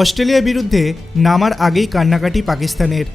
অস্ট্রেলিয়ার বিরুদ্ধে নামার আগেই কান্নাকাটি পাকিস্তানের।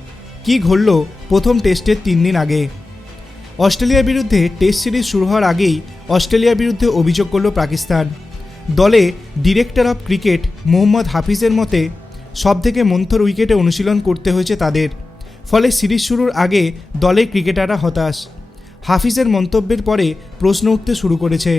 কি ঘটল প্রথম টেস্টের তিন দিন আগে? অস্ট্রেলিয়ার বিরুদ্ধে টেস্ট সিরিজ শুরু হওয়ার আগেই অস্ট্রেলিয়ার বিরুদ্ধে অভিযোগ করল পাকিস্তান। দলে ডিরেক্টর অফ ক্রিকেট মোহাম্মদ হাফিজের মতে, সবথেকে মন্থর উইকেটে অনুশীলন করতে হয়েছে তাদের। ফলে সিরিজ শুরুর আগে দলের ক্রিকেটাররা হতাশ। হাফিজের মন্তব্যের পরে প্রশ্ন উঠতে শুরু করেছে,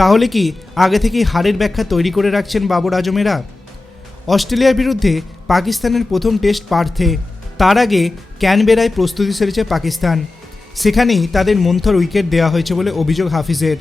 তাহলে কি আগে থেকেই হারের ব্যাখ্যা তৈরি করে রাখছেন বাবর আজমেরা? অস্ট্রেলিয়ার বিরুদ্ধে পাকিস্তানের প্রথম টেস্ট পার্থে। তার আগে ক্যানবেরায় প্রস্তুতি সেরেছে পাকিস্তান। সেখানেই তাদের মন্থর উইকেট দেওয়া হয়েছে বলে অভিযোগ হাফিজের।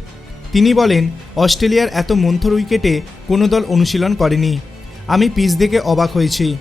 তিনি বলেন, অস্ট্রেলিয়ার এত মন্থর উইকেটে কোনো দল অনুশীলন করেনি। আমি পিচ দেখে অবাক হয়েছি।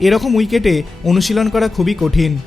এরকম উইকেটে অনুশীলন করা খুবই কঠিন।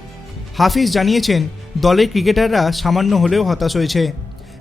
হাফিজ জানিয়েছেন, দলের ক্রিকেটাররা সামান্য হলেও হতাশ হয়েছে।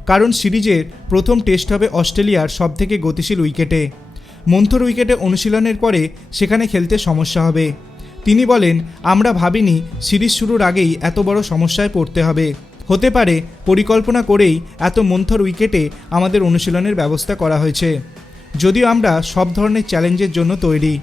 কারণ সিরিজের প্রথম টেস্ট হবে অস্ট্রেলিয়ার সবথেকে গতিশীল উইকেটে। মন্থর উইকেটে অনুশীলনের পরে সেখানে খেলতে সমস্যা হবে। তিনি বলেন, আমরা ভাবিনি সিরিজ শুরুর আগেই এত বড় সমস্যায় পড়তে হবে। হতে পারে পরিকল্পনা করেই এত মন্থর উইকেটে আমাদের অনুশীলনের ব্যবস্থা করা হয়েছে। যদিও আমরা সব ধরনের চ্যালেঞ্জের জন্য তৈরি।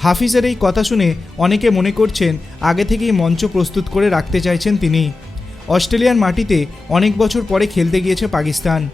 হাফিজের এই কথা শুনে অনেকে মনে করছেন আগে থেকেই মঞ্চ প্রস্তুত করে রাখতে চাইছেন তিনি। অস্ট্রেলিয়ার মাটিতে অনেক বছর পরে খেলতে গিয়েছে পাকিস্তান।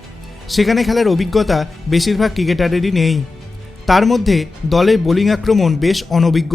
সেখানে খেলার অভিজ্ঞতা বেশিরভাগ ক্রিকেটারেরই নেই। তার মধ্যে দলের বোলিং আক্রমণ বেশ অনভিজ্ঞ।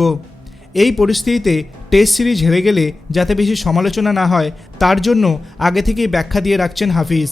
এই পরিস্থিতিতে টেস্ট সিরিজ হেরে গেলে যাতে বেশি সমালোচনা না হয়, তার জন্য আগে থেকেই ব্যাখ্যা দিয়ে রাখছেন হাফিজ।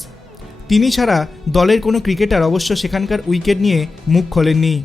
তিনি ছাড়া দলের কোনো ক্রিকেটার অবশ্য সেখানকার উইকেট নিয়ে মুখ খোলেননি।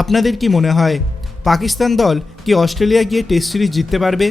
আপনাদের কি মনে হয়, পাকিস্তান দল কি অস্ট্রেলিয়া গিয়ে টেস্ট সিরিজ জিততে পারবে?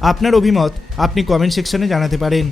আপনার অভিমত আপনি কমেন্ট সেকশনে জানাতে পারেন।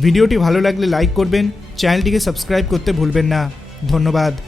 ভিডিওটি ভালো লাগলে লাইক করবেন, চ্যানেলটিকে সাবস্ক্রাইব করতে ভুলবেন না। ধন্যবাদ।